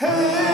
Hey!